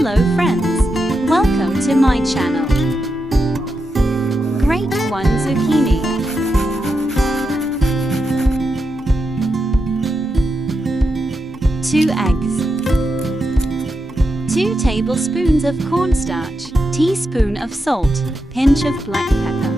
Hello friends, welcome to my channel. Grade 1 Zucchini. Two eggs. Two tablespoons of cornstarch, teaspoon of salt, pinch of black pepper.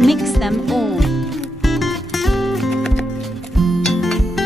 Mix them all.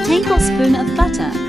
Tablespoon of butter.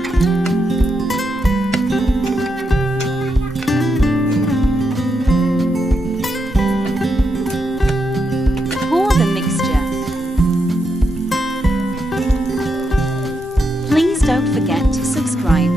Please don't forget to subscribe.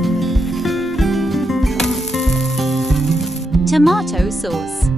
Tomato sauce.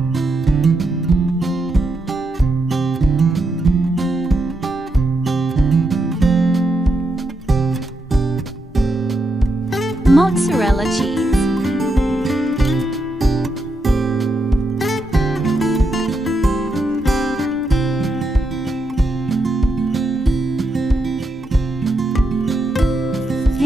Mozzarella cheese.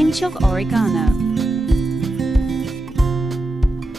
Pinch oregano.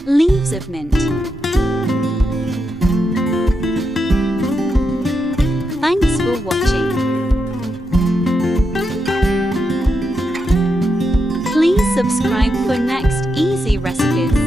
Leaves of mint. Thanks for watching. Please subscribe for next easy recipes.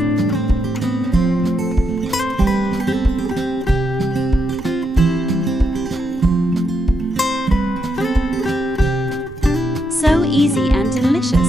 Easy and delicious.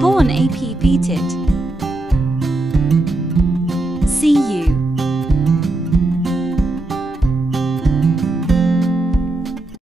Bon appetit!